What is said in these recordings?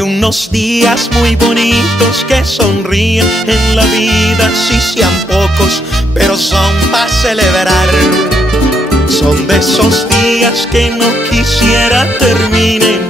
unos días muy bonitos que sonríen en la vida, si sean pocos, pero son para celebrar. Son de esos días que no quisiera terminen,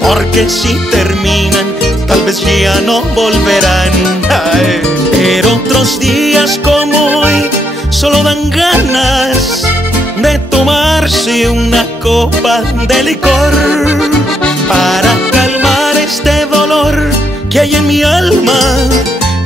porque si terminan, tal vez ya no volverán. pero otros días como hoy, solo dan ganas de tomarse una copa de licor hay en mi alma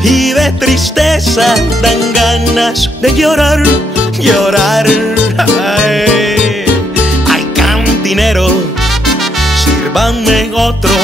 y de tristeza dan ganas de llorar, llorar. Ay, cantinero, sírvanme otro,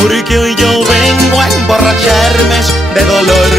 porque hoy yo vengo a emborracharme de dolor.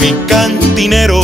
Mi cantinero,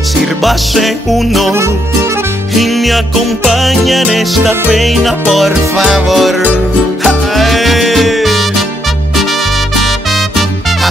sírvase uno y me acompaña en esta pena, por favor.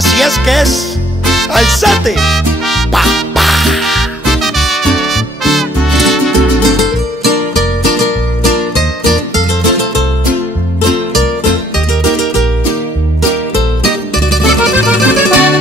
Así es que es, alzate, pa, pa.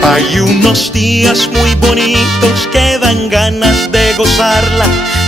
Hay unos días muy bonitos que dan ganas de gozarla,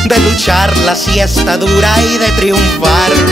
de luchar la siesta dura y de triunfar.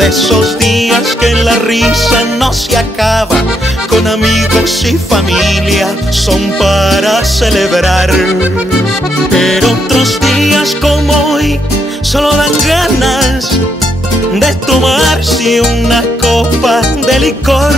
De esos días que la risa no se acaba, con amigos y familia son para celebrar. Pero otros días como hoy solo dan ganas de tomarse una copa de licor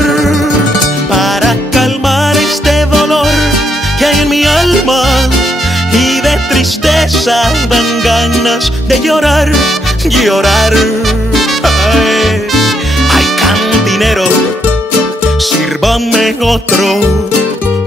para calmar este dolor que hay en mi alma y de tristeza dan ganas de llorar, llorar.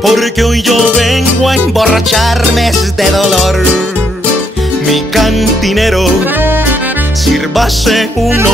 Porque hoy yo vengo a emborracharme de dolor. Mi cantinero, sírvase uno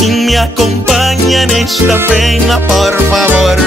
y me acompaña en esta pena, por favor.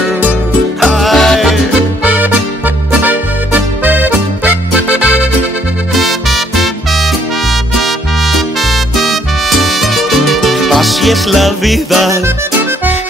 Así es la vida,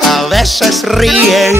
a veces ríe,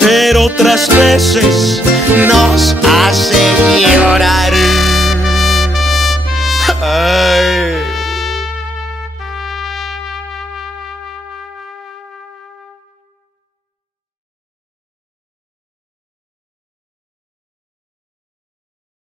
pero otras veces nos hace llorar.